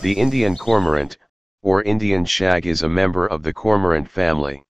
The Indian cormorant, or Indian shag is a member of the cormorant family.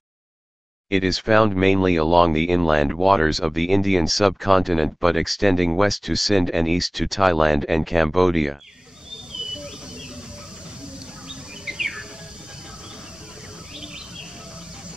It is found mainly along the inland waters of the Indian subcontinent but extending west to Sind and east to Thailand and Cambodia.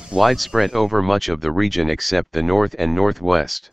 Widespread over much of the region except the north and northwest.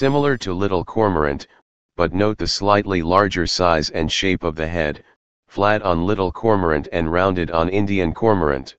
Similar to little cormorant, but note the slightly larger size and shape of the head, flat on little cormorant and rounded on Indian cormorant.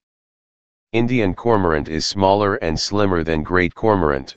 Indian cormorant is smaller and slimmer than great cormorant.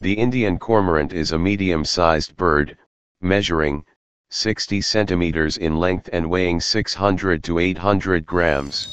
The Indian cormorant is a medium-sized bird, measuring, 60 centimeters in length and weighing 600 to 800 grams.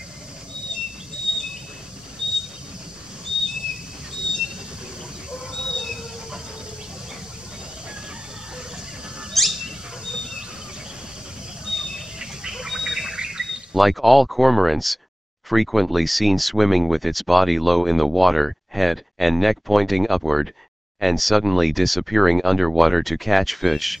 Like all cormorants, frequently seen swimming with its body low in the water, head and neck pointing upward, and suddenly disappearing underwater to catch fish.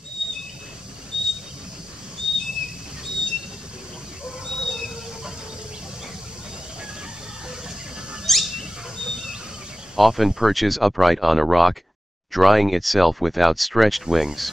Often perches upright on a rock, drying itself with outstretched wings.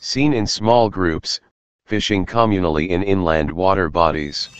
Seen in small groups, fishing communally in inland water bodies.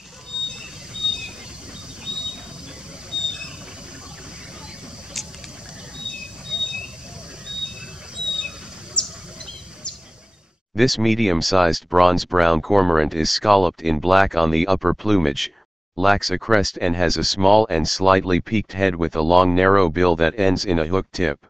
This medium-sized bronze-brown cormorant is scalloped in black on the upper plumage, lacks a crest and has a small and slightly peaked head with a long narrow bill that ends in a hook tip.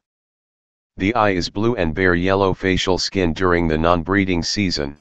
The eye is blue and bear yellow facial skin during the non-breeding season.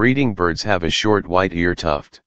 Breeding birds have a short white ear tuft.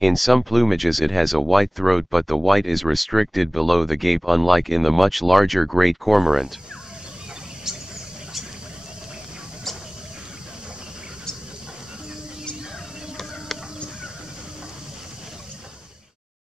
In some plumages it has a white throat but the white is restricted below the gape unlike in the much larger great cormorant.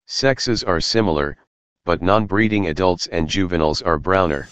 Sexes are similar, but non-breeding adults and juveniles are browner.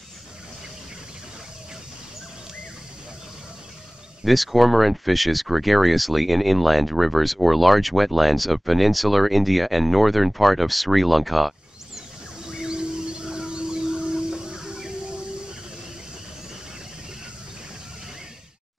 This cormorant fishes gregariously in inland rivers or large wetlands of peninsular India and northern part of Sri Lanka.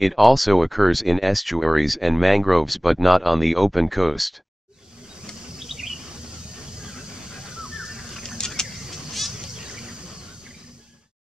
It also occurs in estuaries and mangroves but not on the open coast.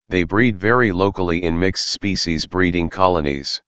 They breed very locally in mixed species breeding colonies.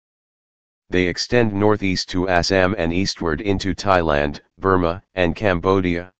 They extend northeast to Assam and eastward into Thailand, Burma, and Cambodia.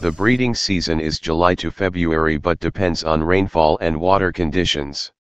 The breeding season is July to February but depends on rainfall and water conditions.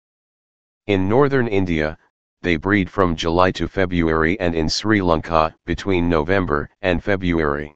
In northern India, they breed from July to February and in Sri Lanka between November and February.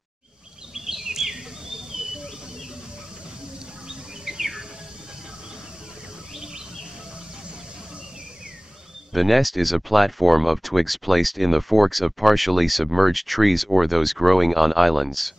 The nest is a platform of twigs placed in the forks of partially submerged trees or those growing on islands.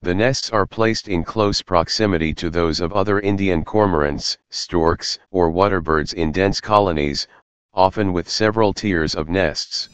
The nests are placed in close proximity to those of other Indian cormorants, storks, or waterbirds in dense colonies, often with several tiers of nests.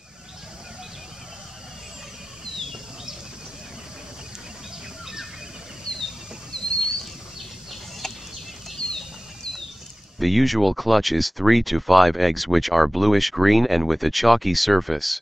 The usual clutch is 3 to 5 eggs which are bluish-green and with a chalky surface.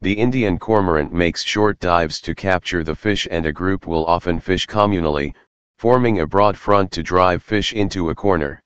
The Indian cormorant makes short dives to capture the fish and a group will often fish communally, forming a broad front to drive fish into a corner.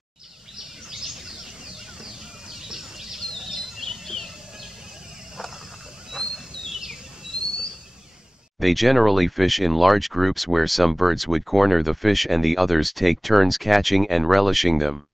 They generally fish in large groups where some birds would corner the fish and the others take turns catching and relishing them.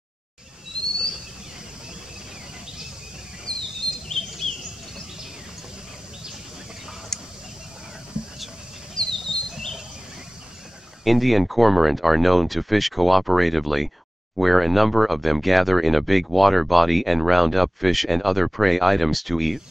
Indian cormorant are known to fish cooperatively, where a number of them gather in a big water body and round up fish and other prey items to eat.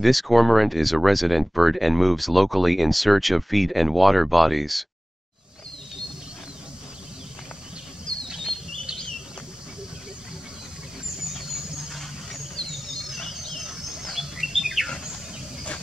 This cormorant is a resident bird and moves locally in search of feed and water bodies.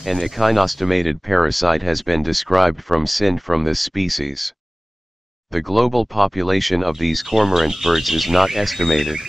An echinostomatid parasite has been described from Sind from this species. The global population of these cormorant birds is not estimated.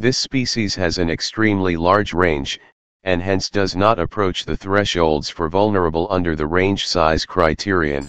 This species has an extremely large range, and hence does not approach the thresholds for vulnerable under the range size criterion.